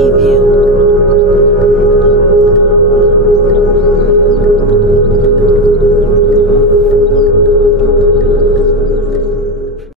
you.